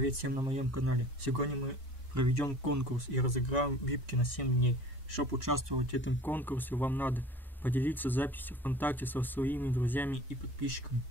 привет всем на моем канале. Сегодня мы проведем конкурс и разыграем випки на 7 дней. Чтобы участвовать в этом конкурсе, вам надо поделиться записью ВКонтакте со своими друзьями и подписчиками.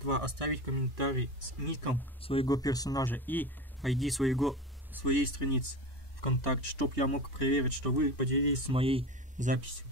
2. Оставить комментарий с ником своего персонажа и ID своего, своей страницы ВКонтакте, чтобы я мог проверить, что вы поделились с моей записью.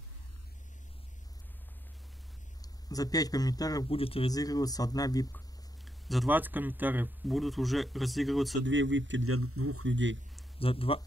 За 5 комментариев будет разыгрываться одна випка. За 20 комментариев будут уже разыгрываться две випки для двух людей. За, 2...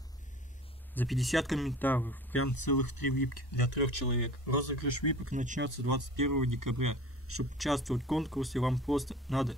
За 50 комментариев прям целых три випки для трех человек. Розыгрыш випок начнется 21 декабря. Чтобы участвовать в конкурсе, вам просто надо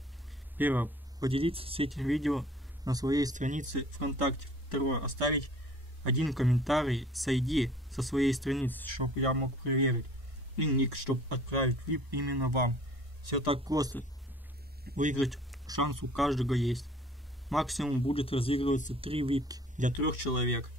первое поделиться с этим видео на своей странице ВКонтакте. Второе оставить один комментарий с ID со своей страницы, чтобы я мог проверить. И ник, чтобы отправить вип именно вам. Все так просто. Выиграть шанс у каждого есть. Максимум будет разыгрываться 3 випки для трех человек.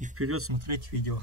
И вперед смотреть видео.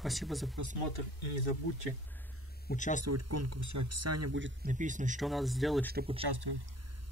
Спасибо за просмотр и не забудьте участвовать в конкурсе. В описании будет написано, что надо сделать, чтобы участвовать.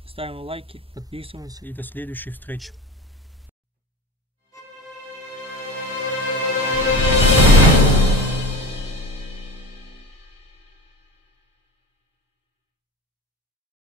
Ставим лайки, подписываемся и до следующей встречи.